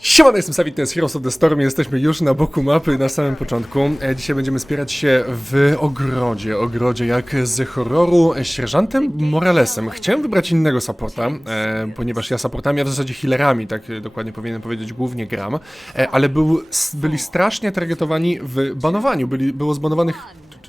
Siemano, jestem Sawit, to jest Heroes of the Storm, jesteśmy już na boku mapy, na samym początku. E, Dzisiaj będziemy spierać się w ogrodzie, ogrodzie jak z horroru, e, sierżantem Moralesem. Chciałem wybrać innego supporta, e, ponieważ ja supportami, a w zasadzie healerami, tak e, dokładnie powinienem powiedzieć, głównie gram, e, ale był, byli strasznie targetowani w banowaniu, byli, było zbanowanych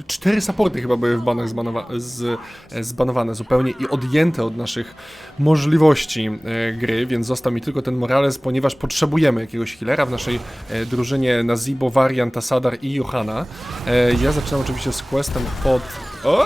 cztery supporty chyba były w banach zbanowa- z, zbanowane zupełnie i odjęte od naszych możliwości e, gry, więc został mi tylko ten Morales, ponieważ potrzebujemy jakiegoś healera w naszej e, drużynie Nazibo, Varian, Tasadar i Johanna. E, ja zaczynam oczywiście z questem pod... O!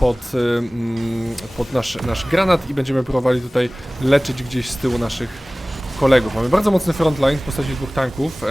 Pod, e, mm, pod nasz, nasz granat i będziemy próbowali tutaj leczyć gdzieś z tyłu naszych kolegów. Mamy bardzo mocny frontline w postaci dwóch tanków, e,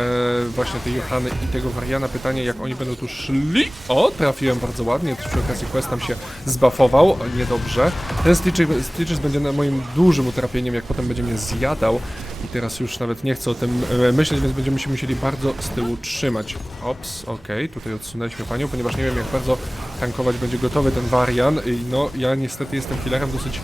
właśnie tej Johany i tego Variana. Pytanie, jak oni będą tu szli. O, trafiłem bardzo ładnie, przy okazji quest tam się zbuffował, o, niedobrze. Ten Stitches, Stitches będzie moim dużym utrapieniem, jak potem będzie mnie zjadał. I teraz już nawet nie chcę o tym e, myśleć, więc będziemy się musieli bardzo z tyłu trzymać. Ops, okej, tutaj odsunęliśmy panią, ponieważ nie wiem, jak bardzo tankować będzie gotowy ten Varian. I no, ja niestety jestem killerem dosyć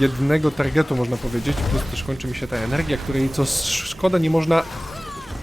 jednego targetu, można powiedzieć, plus też kończy mi się ta energia, której co sz- szkoda nie można...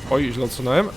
Oj, źle odsunąłem.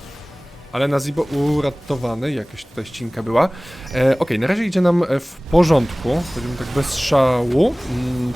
Ale na Zibo uratowany, jakaś tutaj ścinka była. E, Okej, na razie idzie nam e, w porządku, będziemy tak bez szału. Mm,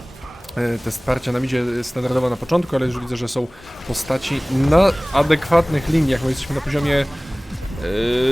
e, te wsparcia nam idzie standardowo na początku, ale już widzę, że są postaci na adekwatnych liniach. My jesteśmy na poziomie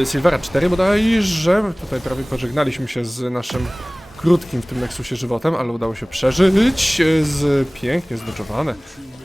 e, Silvera 4 bodajże. Tutaj prawie pożegnaliśmy się z naszym krótkim w tym Nexusie żywotem, ale udało się przeżyć e, z pięknie zdoczowane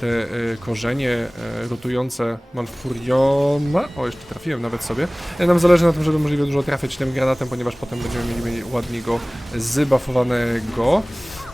te e, korzenie e, rotujące Malfuriona. O, jeszcze trafiłem nawet sobie. Nam zależy na tym, żeby możliwie dużo trafiać tym granatem, ponieważ potem będziemy mieli ładnie go zbuffowanego.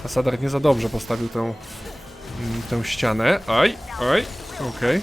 A Sadar nie za dobrze postawił tę, mm, tę ścianę. Aj, aj, okej.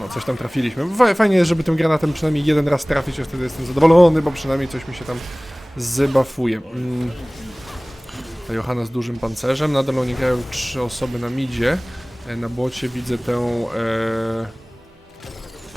No, coś tam trafiliśmy. Fa- Fajnie jest, żeby tym granatem przynajmniej jeden raz trafić, ja wtedy jestem zadowolony, bo przynajmniej coś mi się tam zbafuje. Mm. Johanna z dużym pancerzem. Nadal oni grają trzy osoby na midzie. E, Na bocie widzę tę... E...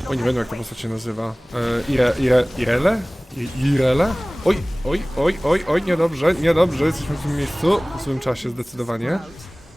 O, nie wiem jak ta postać się nazywa. E, Ire, Ire, Irele? I, Irele? Oj, oj, oj, oj, oj, niedobrze, niedobrze. Jesteśmy w tym miejscu. W złym czasie zdecydowanie.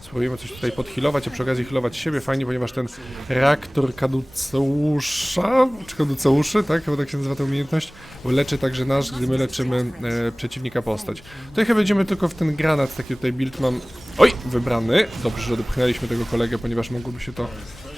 Spróbujemy coś tutaj podhealować, a przy okazji healować siebie. Fajnie, ponieważ ten reaktor kaduceusza, czy kaduceuszy, tak? Chyba tak się nazywa ta umiejętność, leczy także nas, gdy my leczymy e, przeciwnika postać. Tutaj chyba będziemy tylko w ten granat, taki tutaj build mam... Oj, wybrany. Dobrze, że dopchnęliśmy tego kolegę, ponieważ mogłoby się to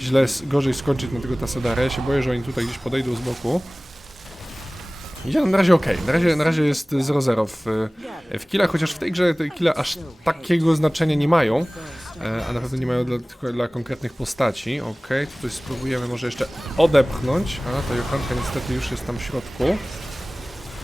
źle, gorzej skończyć na tego Tasadara. Ja się boję, że oni tutaj gdzieś podejdą z boku. Idzie na razie ok. Na razie, na razie jest 0-0 w, w killach, chociaż w tej grze te kille aż takiego znaczenia nie mają. E, a na pewno nie mają dla, dla konkretnych postaci. Ok, tutaj spróbujemy może jeszcze odepchnąć. A ta Johanka niestety już jest tam w środku.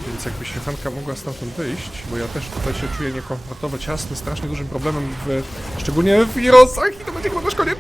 Więc jakbyś Johanka mogła stamtąd wyjść, bo ja też tutaj się czuję niekomfortowo, ciasny, strasznie dużym problemem w... Szczególnie w Wirosach i to będzie chyba nasz koniec.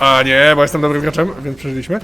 A nie, bo jestem dobrym graczem, więc przeżyliśmy.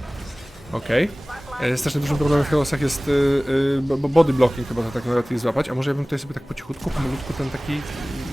Okej. Okay. Strasznie dużym problemem w Heroesach jest y, bo- body blocking, chyba to tak najlepiej złapać. A może ja bym tutaj sobie tak po cichutku, pomalutku ten taki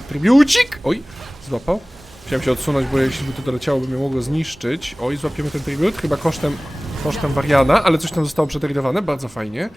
trybiucik, oj, złapał. Chciałem się odsunąć, bo jeśli by to doleciało, by mnie mogło zniszczyć. Oj, złapiemy ten tribut, chyba kosztem, kosztem Wariana, ale coś tam zostało przetradowane, bardzo fajnie.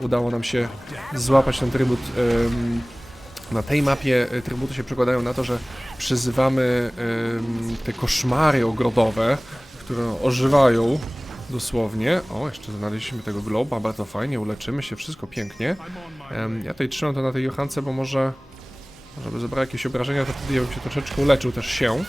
Udało nam się złapać ten trybut. na tej mapie trybuty się przekładają na to, że przyzywamy te koszmary ogrodowe, które ożywają dosłownie. O, jeszcze znaleźliśmy tego globa, bardzo fajnie, uleczymy się, wszystko pięknie. Em, ja tutaj trzymam to na tej Johance, bo może, może by zebrał jakieś obrażenia, to wtedy ja bym się troszeczkę uleczył też się.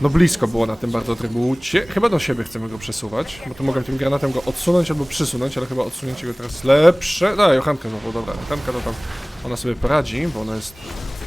No blisko było na tym bardzo trybucie. Chyba do siebie chcemy go przesuwać, bo tu mogę tym granatem go odsunąć albo przysunąć, ale chyba odsunięcie go teraz lepsze. No, Johannka znowu, dobra, Johannka to tam, ona sobie poradzi, bo ona jest...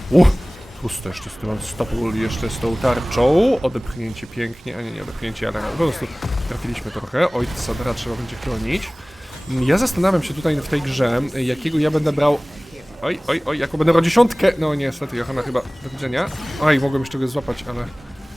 Uff! Pusto jeszcze z tym stopul jeszcze z tą tarczą. Odepchnięcie pięknie, a nie, nie odepchnięcie, ale po prostu trafiliśmy trochę. Oj, Sadara trzeba będzie chronić. Ja zastanawiam się tutaj w tej grze, jakiego ja będę brał... Oj, oj, oj, jaką będę brał dziesiątkę! No niestety, Johanna chyba do widzenia. Oj, mogłem jeszcze go złapać, ale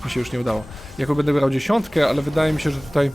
mi się już nie udało. Jaką będę brał dziesiątkę, ale wydaje mi się, że tutaj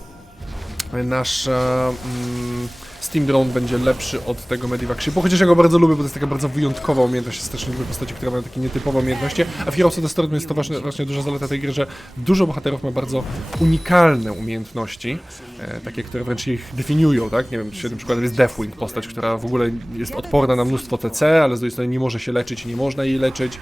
nasz mm, Steam Drone będzie lepszy od tego Medivac bo chociaż ja go bardzo lubię, bo to jest taka bardzo wyjątkowa umiejętność, jest też lubię postaci, które mają takie nietypowe umiejętności, a w Heroes of the Storm jest to właśnie, właśnie duża zaleta tej gry, że dużo bohaterów ma bardzo unikalne umiejętności, e, takie, które wręcz ich definiują, tak? Nie wiem, świetnym przykładem jest Deathwing, postać, która w ogóle jest odporna na mnóstwo TC, ale z drugiej strony nie może się leczyć i nie można jej leczyć.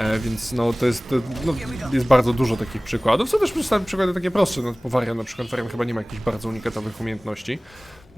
E, więc no to jest, to, no, jest bardzo dużo takich przykładów. Są też przykłady takie prostsze, no Varian na przykład, Varian chyba nie ma jakichś bardzo unikatowych umiejętności.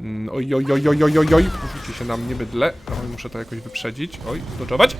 Mm, Oj, oj, oj, oj, oj, oj, rzuci się na mnie bydle. Muszę to jakoś wyprzedzić. Oj, zdoczować.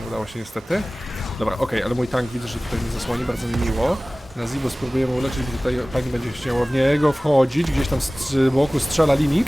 Nie udało się niestety. Dobra, okej, ale mój tank widzę, że tutaj nie zasłoni, bardzo mi miło. Na Zibo spróbujemy uleczyć, bo tutaj pani będzie chciała w niego wchodzić, gdzieś tam z boku strzela Liming.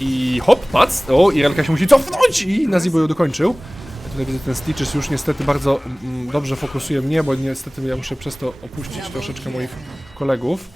I hop, pac! O, i Relka się musi cofnąć i Nazibo ją dokończył. Tutaj widzę ten Stitches już niestety bardzo mm, dobrze fokusuje mnie, bo niestety ja muszę przez to opuścić troszeczkę moich kolegów.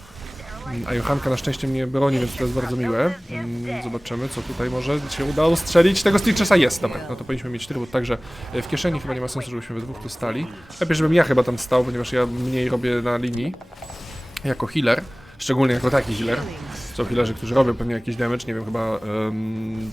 Mm, A Johanka na szczęście mnie broni, więc to jest bardzo miłe. Mm, Zobaczymy, co tutaj może się udało strzelić. Tego Stitchesa jest, dobra, no to powinniśmy mieć trybut, także e, w kieszeni chyba nie ma sensu, żebyśmy we dwóch tu stali. Lepiej, żebym ja chyba tam stał, ponieważ ja mniej robię na linii jako healer. Szczególnie jako taki healer. Są healerzy, którzy robią pewnie jakiś damage, nie wiem, chyba... Um,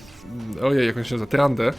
ojej, jak on się nazywa.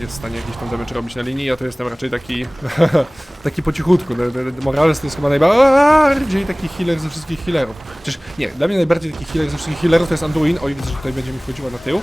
Jest w stanie jakiś tam damage robić na linii, ja to jestem raczej taki... taki po cichutku. No, no, Morales to jest chyba najbardziej taki healer ze wszystkich healerów. Chociaż nie, dla mnie najbardziej taki healer ze wszystkich healerów to jest Anduin. Oj, widzę, że tutaj będzie mi wchodziła na tył.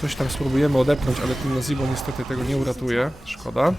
Coś tam spróbujemy odepchnąć, ale ten Nazibo niestety tego nie uratuje. Szkoda.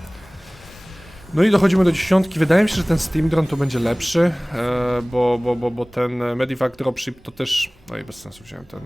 No i dochodzimy do dziesiątki. Wydaje mi się, że ten Steam Drone to będzie lepszy, e, bo, bo, bo, bo ten Medivac Dropship to też... No i bez sensu wziąłem ten... E,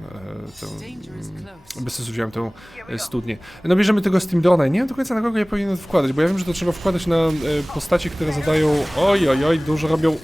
ten bez sensu wziąłem tę e, studnię. No bierzemy tego Steam Drone'a i nie wiem do końca na kogo ja powinienem wkładać, bo ja wiem, że to trzeba wkładać na postaci, które zadają... Oj, oj, oj, dużo robią...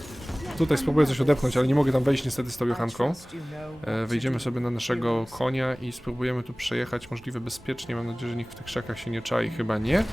Tutaj spróbuję coś odepchnąć, ale nie mogę tam wejść niestety z tą Johanką. E, wejdziemy sobie na naszego konia i spróbujemy tu przejechać możliwie bezpiecznie. Mam nadzieję, że nikt w tych krzakach się nie czai, chyba nie.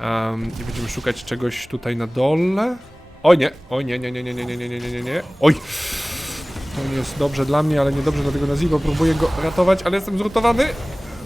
Um, I będziemy szukać czegoś tutaj na dole. Oj nie, oj nie, nie, nie, nie, nie, nie, nie, nie, nie, nie, nie. Oj! To nie jest dobrze dla mnie, ale niedobrze dla tego Nazibo. Próbuję go ratować, ale jestem zrutowany.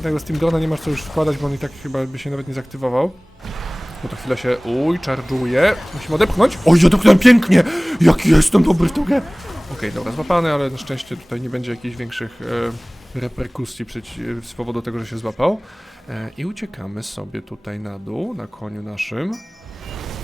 Tego Steam Drona nie masz co już wkładać, bo on i tak chyba by się nawet nie zaktywował. Bo to chwilę się... Uj, czarżuje. Musimy odepchnąć. Oj, dotknąłem pięknie! Jaki jestem dobry w tą grę! Okej, dobra, złapany, ale na szczęście tutaj nie będzie jakichś większych e, reperkusji przeci- z powodu tego, że się złapał. E, I uciekamy sobie tutaj na dół, na koniu naszym.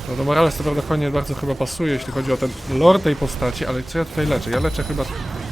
No do Morales to prawda konie bardzo chyba pasuje, jeśli chodzi o ten lore tej postaci, ale co ja tutaj leczę? Ja leczę chyba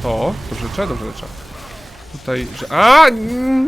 to. Dobrze leczę? Dobrze leczę. Tutaj, że... A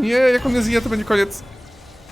Nie, jak on nie zje, to będzie koniec.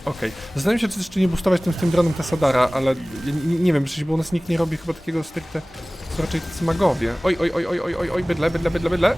Okej. Zastanawiam się, czy jeszcze nie boostować tym, tym dronem Tessadara, ale nie, nie wiem, przecież bo u nas nikt nie robi chyba takiego stricte, co raczej tacy magowie. Oj, oj, oj, oj, oj, oj, oj, bydle, bydle, bydle, bydle.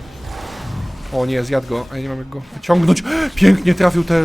O nie, zjadł go, a ja nie mam jak go wyciągnąć. Pięknie trafił te,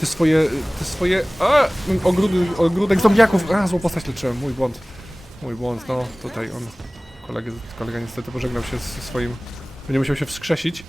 te swoje, te swoje, a, ogródy, ogródek zombiaków. A, złą postać leczyłem, mój błąd. Mój błąd, no, tutaj on, kolega, kolega niestety pożegnał się ze swoim, będzie musiał się wskrzesić.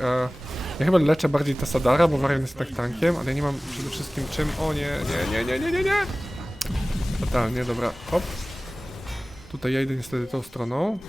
Ja chyba leczę bardziej Tassadara, bo Varian jest tak tankiem, ale ja nie mam przede wszystkim czym, o nie, nie, nie, nie, nie, nie, nie. Totalnie, dobra, hop. Tutaj ja idę niestety tą stroną.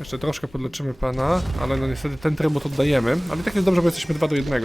Jeszcze troszkę podleczymy pana, ale no niestety ten trybut oddajemy. Ale i tak jest dobrze, bo jesteśmy 2 do 1.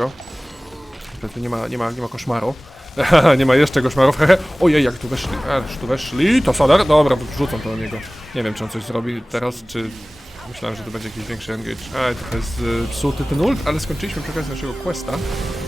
Nie ma, nie ma, nie ma koszmaru. nie ma jeszcze koszmarów. hehe. Ojej, jak tu weszli. Ależ tu weszli. To Sadar? Dobra, wrzucam to do niego. Nie wiem, czy on coś zrobi teraz, czy... Myślałem, że to będzie jakiś większy engage. A, to jest y, psuty ten ult, ale skończyliśmy przy okazji naszego questa.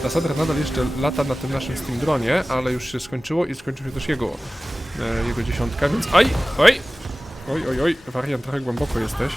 Ta Sadar nadal jeszcze lata na tym naszym Steam dronie, ale już się skończyło i skończył się też jego, e, jego dziesiątka, więc... Aj! Oj! Oj, oj, oj, Warian, trochę głęboko jesteś.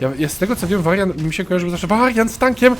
Ja, ja z tego co wiem, Warian mi się kojarzył zawsze. Warian z tankiem!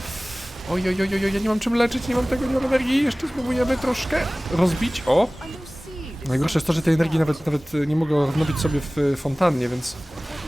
Oj, oj, oj, oj, ja nie mam czym leczyć, nie mam tego, nie mam energii. Jeszcze spróbujemy troszkę rozbić. O! Najgorsze jest to, że tej energii nawet, nawet nie mogę odnowić sobie w e, fontannie, więc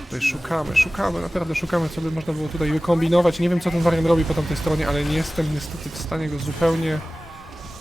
tutaj szukamy, szukamy, naprawdę szukamy, co by można było tutaj wykombinować. Nie wiem, co ten Warian robi po tamtej stronie, ale nie jestem niestety w stanie go zupełnie...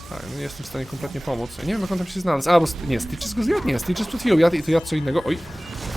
Tak, no nie jestem w stanie kompletnie pomóc. Nie wiem, jak on tam się znalazł. A, bo... Nie, Stitches go zjadł? Nie, Stitches przed chwilą jadł i to jadł co innego. Oj,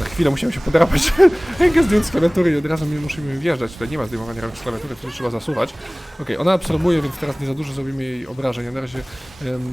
na chwilę musiałem się podrapać. Rękę zdjąć z klawiatury i od razu musimy wjeżdżać. Tutaj nie ma zdejmowania rąk z klawiatury, to trzeba zasuwać. Okej, ona absorbuje, więc teraz nie za dużo zrobimy jej obrażeń. Ja na razie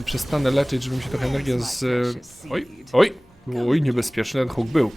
przestanę leczyć, żeby mi się trochę energia z... e, Oj, oj, oj, niebezpieczny ten huk był.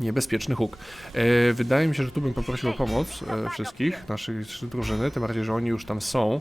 Niebezpieczny huk. E, wydaje mi się, że tu bym poprosił o pomoc e, wszystkich, naszych drużyny, tym bardziej, że oni już tam są.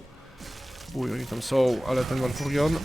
Uj, oni tam są, ale ten Malfurion...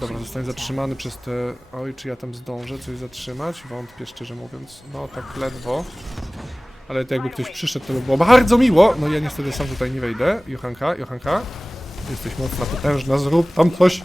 Dobra, zostanie zatrzymany przez te... Oj, czy ja tam zdążę coś zatrzymać? Wątpię, szczerze mówiąc. No, tak ledwo. Ale to jakby ktoś przyszedł, to by było bardzo miło. No ja niestety sam tutaj nie wejdę. Johanka, Johanka. Jesteś mocna, potężna, zrób tam coś.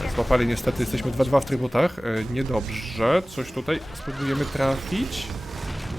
Ale Złapali niestety, jesteśmy 2-2 w trybutach. E, niedobrze. Coś tutaj spróbujemy trafić.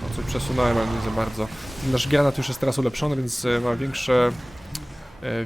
No, coś przesunąłem, ale nie za bardzo. Nasz granat już jest teraz ulepszony, więc e, ma większe e,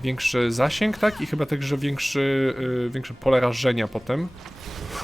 większy zasięg, tak? I chyba także większy, e, większe pole rażenia potem.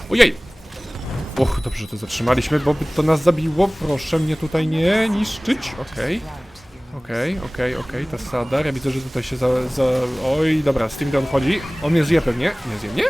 Ojej! Och, dobrze, że to zatrzymaliśmy, bo by to nas zabiło. Proszę mnie tutaj nie niszczyć. Okej. Okej, okej, okej, ta Sadar. Ja widzę, że tutaj się za, za... Oj, dobra, Steam Down wchodzi. On mnie zje pewnie. Nie zje mnie?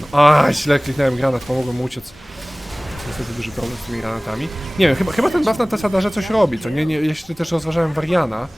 No, a, źle kliknąłem granat, pomogłem mu uciec. Niestety duży problem z tymi granatami. Nie wiem, chyba, chyba ten buff na Tassadarze coś robi, co nie, nie, jeszcze też rozważałem Wariana.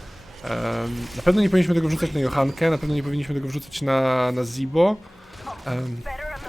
Em, na pewno nie powinniśmy tego wrzucać na Johankę, na pewno nie powinniśmy tego wrzucać na, na Zibo. Em,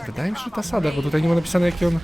wydaje mi się, że Tassadar, bo tutaj nie ma napisane jaki on...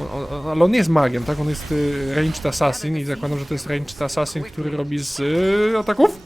On, on, ale on nie jest magiem, tak? On jest y, ranged assassin i zakładam, że to jest ranged assassin, który robi z y, ataków.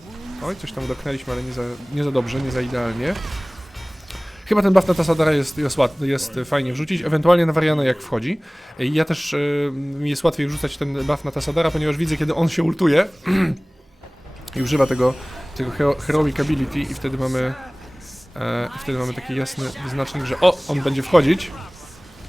Oj, coś tam dotknęliśmy, ale nie za, nie za dobrze, nie za idealnie. Chyba ten buff na Tassadara jest, jest, jest fajnie wrzucić, ewentualnie na Wariana jak wchodzi. Ja też y, jest łatwiej wrzucać ten buff na Tassadara, ponieważ widzę kiedy on się ultuje i używa tego, tego hero, heroic ability i wtedy mamy e, wtedy mamy taki jasny wyznacznik, że o, on będzie wchodzić,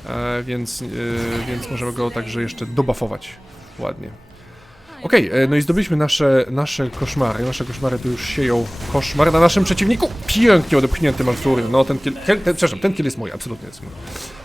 e, więc, e, więc możemy go także jeszcze dobuffować ładnie. Okej, e, no i zdobyliśmy nasze, nasze koszmary. Nasze koszmary tu już sieją koszmar na naszym przeciwniku. Pięknie odepchnięty Malfury. No ten kill, ten, ten, przepraszam, ten kill jest mój, absolutnie jest mój.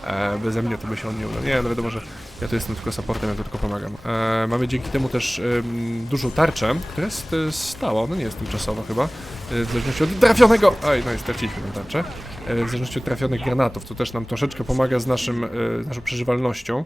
E, beze mnie to by się on nie udał. Nie, no wiadomo, że ja tu jestem tylko supportem, ja tylko pomagam. E, mamy dzięki temu też em, dużą tarczę, która jest e, stała, no nie jest tymczasowa chyba. E, w zależności od trafionego... Aj, no i straciliśmy tę tarczę. E, w zależności od trafionych granatów, to też nam troszeczkę pomaga z naszym, e, z naszą przeżywalnością,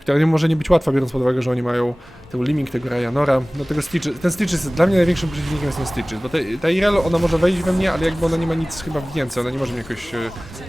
która nie może nie być łatwa, biorąc pod uwagę, że oni mają ten liming tego Ryanora, no tego Stitches, ten Stitches, jest- dla mnie największym przeciwnikiem ten Stitches, bo te, ta Irelo, ona może wejść we mnie, ale jakby ona nie ma nic chyba więcej, ona nie może mnie jakoś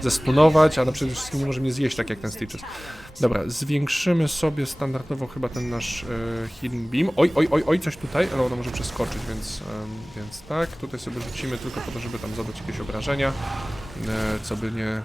zestunować, a na przede wszystkim nie może mnie zjeść tak jak ten Stitches. Dobra, zwiększymy sobie standardowo chyba ten nasz Healing Beam, oj, oj, oj, oj, coś tutaj, ale ona może przeskoczyć, więc, więc tak, tutaj sobie rzucimy tylko po to, żeby tam zadać jakieś obrażenia, e, co by nie...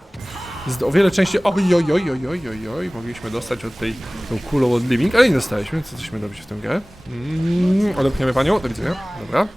O wiele częściej, oj, oj, oj, oj, oj, oj, oj, mogliśmy dostać od tej, tą kulą od Living, ale nie dostaliśmy, co cośmy robić w tę grę. Mm, odepchniemy panią, do widzenia, dobra.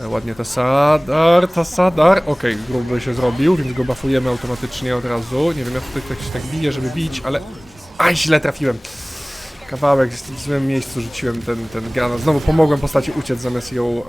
E, Ładnie Tassadar, Tassadar, okej, gruby się zrobił, więc go buffujemy automatycznie od razu. Nie wiem, ja tutaj się tak biję, żeby bić, ale... Aj, źle trafiłem. Kawałek, w złym miejscu rzuciłem ten, ten granat. Znowu pomogłem postaci uciec, zamiast ją,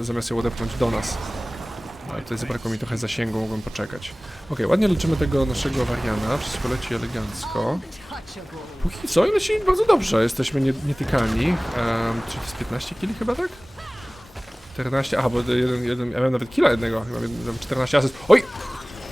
zamiast ją odepchnąć do nas. Ale tutaj zabrakło mi trochę zasięgu, mogłem poczekać. Okej, ładnie leczymy tego naszego wariana, wszystko leci elegancko. Póki co, leci bardzo dobrze, jesteśmy nie, nietykalni. Um, czy to jest 15 kili chyba, tak? 14, aha, bo jeden, jeden, ja miałem nawet killa jednego, chyba miałem 14 asyst. Oj!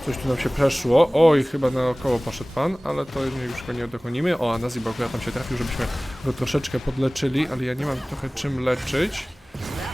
Coś tu nam się przeszło. Oj, chyba naokoło poszedł pan, ale to już go nie dokonimy. O, Anazi akurat tam się trafił, żebyśmy go troszeczkę podleczyli, ale ja nie mam trochę czym leczyć.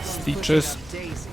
Stitches.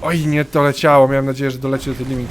Oj, nie doleciało, miałem nadzieję, że doleci do tej limit.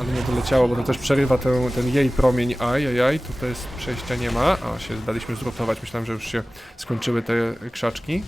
Ale nie doleciało, bo to też przerywa ten, ten jej promień. Aj, aj, aj, tutaj jest przejścia nie ma. A, się daliśmy zrutować, myślałem, że już się skończyły te krzaczki.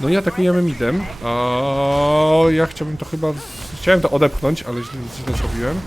No i atakujemy midem. O, ja chciałbym to chyba... Chciałem to odepchnąć, ale źle, źle zrobiłem.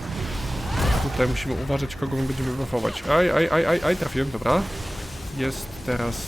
Tutaj musimy uważać, kogo my będziemy buffować. Aj, aj, aj, aj, aj, trafiłem, dobra. Jest teraz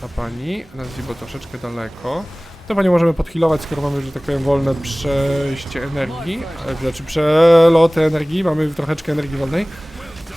ta pani, nazwijmy troszeczkę daleko. To panią możemy podhealować, skoro mamy, że tak powiem, wolne przejście energii, e, znaczy przeloty energii, mamy troszeczkę energii wolnej.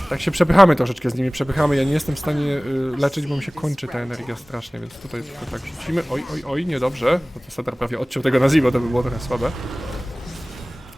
Tak się przepychamy troszeczkę z nimi, przepychamy. Ja nie jestem w stanie y, leczyć, bo mi się kończy ta energia strasznie, więc tutaj tylko tak rzucimy. Oj, oj, oj, niedobrze. Bo to Sadar prawie odciął tego Nazibo, to by było trochę słabe.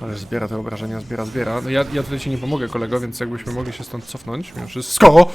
Ale zbiera te obrażenia, zbiera, zbiera. No ja, ja tutaj ci nie pomogę, kolego, więc jakbyśmy mogli się stąd cofnąć, mimo wszystko.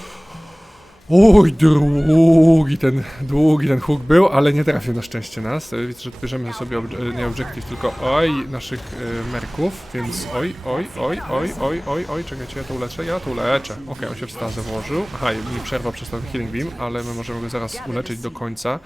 Oj, długi ten, długi ten huk był, ale nie trafił na szczęście nas. E, Widzę, że bierzemy sobie obje- nie objective, tylko oj, naszych e, merków, więc oj, oj, oj, oj, oj, oj, oj, czekajcie, ja to uleczę, ja to uleczę. Okej, on się w stazę włożył. Aha, mi przerwał przez ten healing beam, ale my możemy go zaraz uleczyć do końca.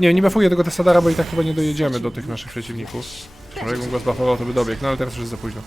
Nie, nie buffuję tego Tessadara, bo i tak chyba nie dojedziemy do tych naszych przeciwników. Może jakbym go zbuffował, to by dobiegł, no ale teraz już jest za późno.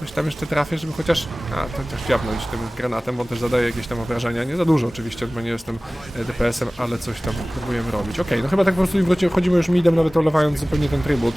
Coś tam jeszcze trafię, żeby chociaż... A, to chociaż wiapnąć tym granatem, bo on też zadaje jakieś tam obrażenia. Nie za dużo oczywiście, bo nie jestem e, DPS-em, ale coś tam próbujemy robić. Okej, no chyba tak po prostu wchodzimy już midem, nawet olewając zupełnie ten trybut.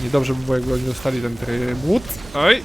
Niedobrze by było, jakby oni dostali ten trybut. Oj!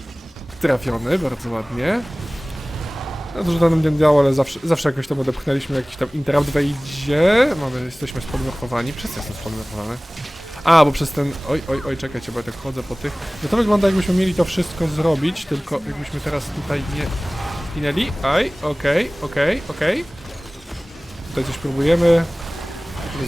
Trafiony, bardzo ładnie. No to nam nie działo, ale zawsze, zawsze jakoś tam odepchnęliśmy, jakiś tam interrupt wejdzie. Mamy, jesteśmy spodmorfowani. Przez co jestem? A, bo przez ten... Oj, oj, oj, czekajcie, bo ja tak chodzę po tych... No to wygląda jakbyśmy mieli to wszystko zrobić, tylko jakbyśmy teraz tutaj nie zginęli. Aj, okej, okej, okej. Tutaj coś próbujemy.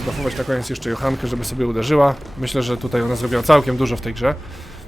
Zbafować na koniec jeszcze Johankę, żeby sobie uderzyła. Myślę, że tutaj ona zrobiła całkiem dużo w tej grze.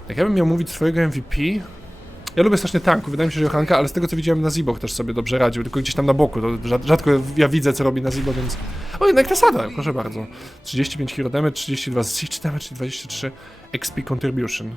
Jak ja bym miał mówić swojego MVP, Ja lubię strasznie tanku, wydaje mi się, że Johanka, ale z tego co widziałem na Zibok też sobie dobrze radził, tylko gdzieś tam na boku, to rzad- rzadko ja widzę co robi na Zibo, więc... O, jednak Tasada, proszę bardzo. 35 hero damage, 32 z siege damage i 23 XP contribution.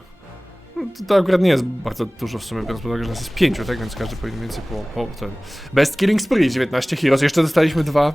No, to, to akurat nie jest bardzo dużo w sumie, biorąc pod uwagę, że nas jest 5, tak, więc każdy powinien więcej po, po ten... Best Killing Spree, 19 heroes, jeszcze dostaliśmy dwa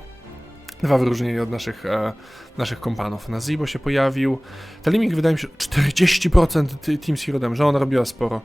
Dwa wyróżnienia od naszych, e, naszych kompanów. Na Zibo się pojawił. Ta Limik wydaje mi się 40% ty- Team Zero Damage, że ona robiła sporo.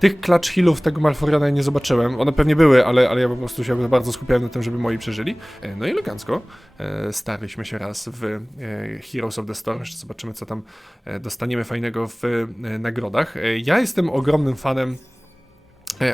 Tych clutch healów tego Malfuriona ja nie zobaczyłem. One pewnie były, ale, ale ja po prostu się bardzo skupiałem na tym, żeby moi przeżyli. E, No i elegancko. E, Starliśmy się raz w e, Heroes of the Storm. Jeszcze zobaczymy, co tam dostaniemy fajnego w nagrodach. Ja jestem ogromnym fanem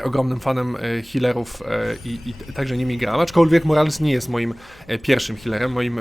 ogromnym fanem healerów i, i także nimi gram, aczkolwiek Morales nie jest moim pierwszym healerem, moim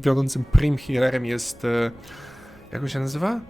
wiodącym prim healerem jest, jak on się nazywa?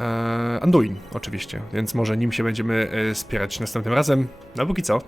E, Anduin, oczywiście, więc może nim się będziemy e, wspierać następnym razem. No póki co,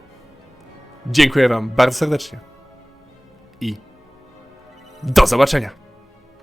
dziękuję wam bardzo serdecznie i do zobaczenia!